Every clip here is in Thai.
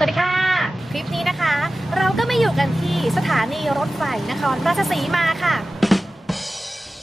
สวัสดีค่ะ คลิปนี้นะคะ เราก็มาอยู่กันที่สถานีรถไฟนครราชสีมาค่ะ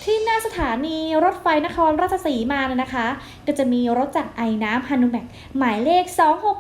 ที่หน้าสถานีรถไฟนครราชสีมาเลยนะคะ ก็จะมีรถจากไอ้น้ำฮานุแมกหมายเลข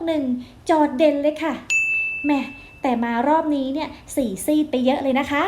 261 จอดเด่นเลยค่ะแม่แต่มารอบนี้เนี่ยสีซีดไปเยอะเลยนะคะ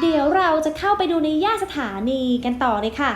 เดี๋ยวเราจะเข้าไปดูในย่านสถานีกันต่อเลยค่ะ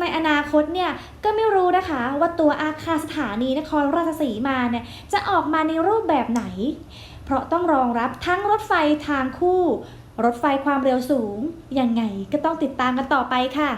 ในอนาคตเนี่ยก็ไม่รู้นะคะว่าตัวอาคารสถานีนครราชสีมาเนี่ยจะออกมาในรูปแบบไหน เพราะต้องรองรับทั้งรถไฟทางคู่ รถไฟความเร็วสูง ยังไงก็ต้องติดตามกันต่อไปค่ะ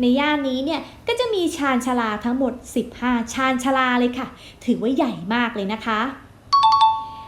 ในย่านนี้เนี่ยก็จะมีชานชาลาทั้งหมด 15 ชานชาลาเลยค่ะ ถือว่าใหญ่มากเลยนะคะ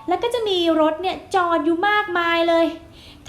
แล้วก็จะมีรถเนี่ยจอดอยู่มากมายเลย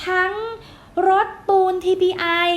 ทั้ง รถปูน TPI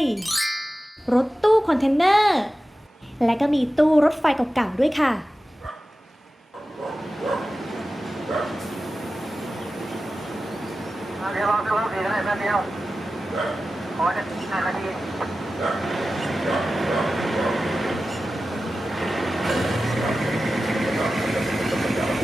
รถตู้คอนเทนเนอร์ และก็มีตู้รถไฟเก่าๆด้วยค่ะ เดี๋ยวรอดูรถสี่ก็ได้แป๊บเดียวขอจะห้านาที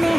แม่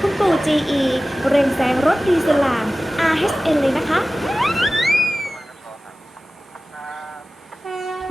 คุณปู่ GE เร่งแซงรถดีเซลลาง RHN เลยนะคะ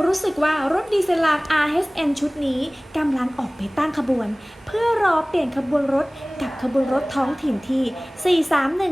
รู้สึกว่ารถดีเซลลาง RHN ชุดนี้กำลังออกไปตั้งขบวน เพื่อรอเปลี่ยนขบวนรถกับขบวนรถท้องถิ่นที่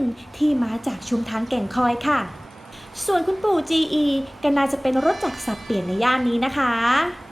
431 ที่มาจากชุมทางแก่งคอยค่ะ ส่วนคุณปู่ GE ก็น่าจะเป็นรถจักรสับเปลี่ยนในย่านนี้นะคะ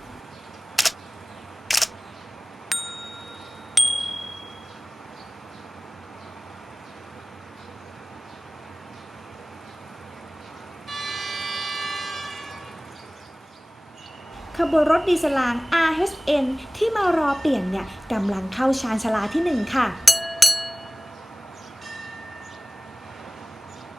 ขบวนรถดีเซลาง RHN ที่มารอเปลี่ยนเนี่ยกำลังเข้าชานชาลาที่ 1 ค่ะ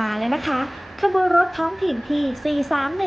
มาแล้วนะคะขบวนรถท้องถิ่นที่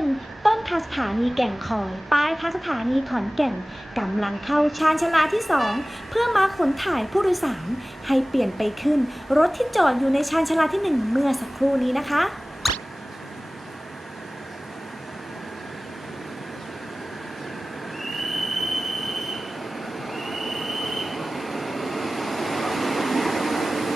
431 ต้นทางสถานีแก่งคอยปลายทางสถานีขอนแก่นกำลังเข้าชานชาลาที่ 2 เพื่อมาขนถ่ายผู้โดยสารให้เปลี่ยนไปขึ้น รถที่จอดอยู่ในชานชาลาที่ 1 เมื่อสักครู่นี้นะคะ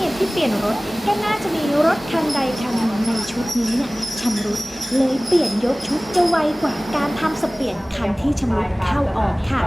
เหตุที่เปลี่ยนรถก็น่าจะมีรถคันใดคันหนึ่งในชุดนี้เนี่ยชำรุดเลยเปลี่ยนยกชุดจะไวกว่าการทำสเปลี่ยนคันที่ชำรุดเข้าออกค่ะ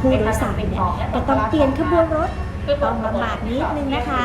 ผู้โดยสารเนี่ยก็ต้องเปลี่ยนขบวนรถต้องลำบากนิดนึงนะคะ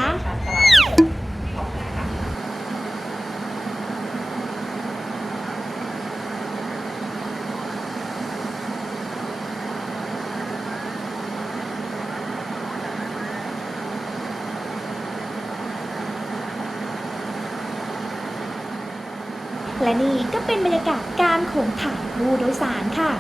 และนี่ก็เป็นบรรยากาศการขนถ่ายผู้โดยสารค่ะ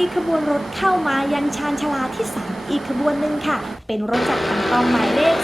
มีขบวนรถเข้ามายังชานชลาที่ 3 อีกขบวนหนึ่งค่ะ เป็นรถจากทางตองหมายเลข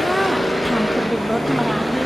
4415 ทางขบวนรถธรรมดาที่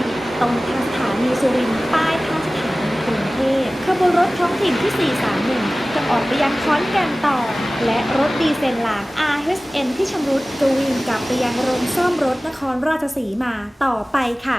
234 ตรงทางสถานีสุรินทร์ป้ายทางสถานีกรุงเทพขบวนรถท้องถิ่นที่ 431 จะออกไปยังขอนแก่นต่อ และรถดีเซลหลาง RHN ที่ชำรุดจะวิ่งกลับไปยังโรงซ่อมรถนครราชสีมาต่อไปค่ะ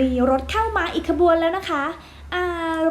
มีรถเข้ามาอีกขบวนแล้วนะคะ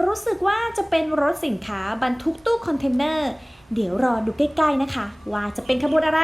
รู้สึกว่าจะเป็นรถสินค้าบรรทุกตู้คอนเทนเนอร์ เดี๋ยวรอดูใกล้ๆนะคะ ว่าจะเป็นขบวนอะไร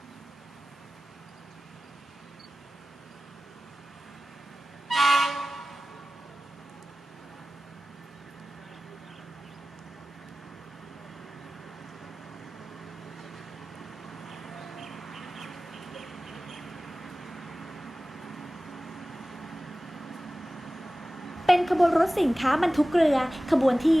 ขบวนรถสินค้าบรรทุกเรือ ขบวนที่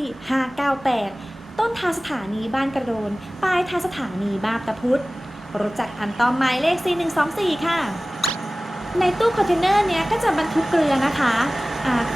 598 ต้นทางสถานีบ้านกระโดน ปลายทางสถานีบ้าปตะพุธรถจักรอันตอมหมายเลข 4124 ค่ะ ในตู้คอนเทนเนอร์เนี้ยก็จะบรรทุกเกลือนะคะ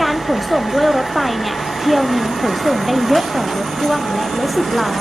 การขนส่งด้วยรถไฟเนี่ยเที่ยวนึงขนส่งได้เยอะกว่ารถพ่วงและรถสิบล้อ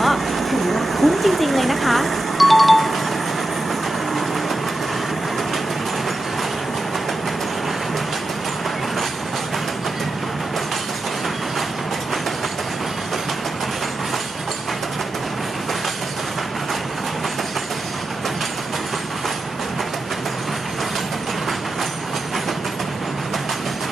ถือว่าคุ้มจริง ๆ เลยนะคะ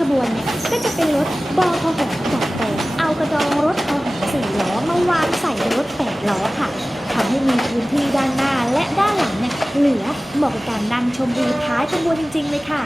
ขบวนเนี่ยก็จะเป็นรถบอพหกจัดแต่เอากระดองรถพหกสี่ล้อมาวางใส่รถแปดล้อค่ะทำให้มีพื้นที่ด้านหน้าและด้านหลังเนี่ยเหลือเหมาะกับการนั่งชมวิวท้ายขบวนจริง ๆ เลยค่ะ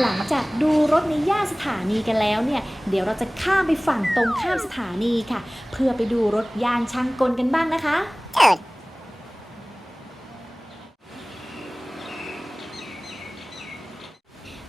หลังจากดูรถในย่านสถานีกันแล้วเนี่ย เดี๋ยวเราจะข้ามไปฝั่งตรงข้ามสถานีค่ะ เพื่อไปดูรถยานช่างกลกันบ้างนะคะ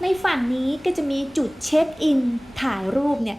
ในฝั่งนี้ก็จะมีจุดเช็คอิน ถ่ายรูปเนี่ย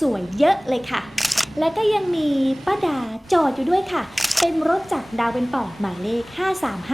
สวยๆเยอะเลยค่ะ และก็ยังมีป้าดาจอดอยู่ด้วยค่ะ เป็นรถจากดาวเป็นปอหมายเลข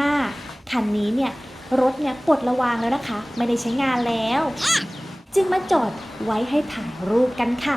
535 คันนี้เนี่ยรถเนี่ยปลดระวางแล้วนะคะ ไม่ได้ใช้งานแล้ว จึงมาจอดไว้ให้ถ่ายรูปกันค่ะ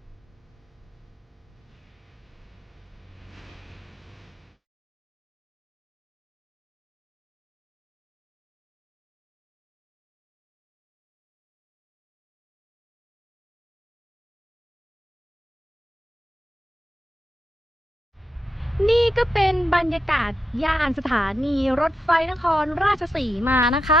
นี่ก็เป็นบรรยากาศย่านสถานีรถไฟนครราชสีมานะคะ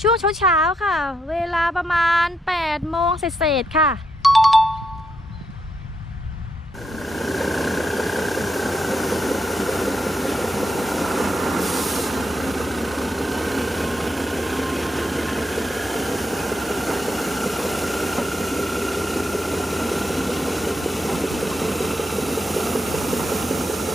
ช่วงเช้าๆค่ะ เวลาประมาณ 8 โมงเศษๆค่ะ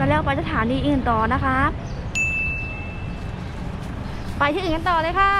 กันแล้วไปสถานีอื่นต่อนะครับ ไปที่อื่นกันต่อเลยค่ะ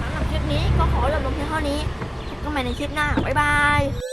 สำหรับคลิปนี้ก็ขอจบลงเพียงเท่านี้พบกันใหม่ในคลิปหน้า บ๊ายบาย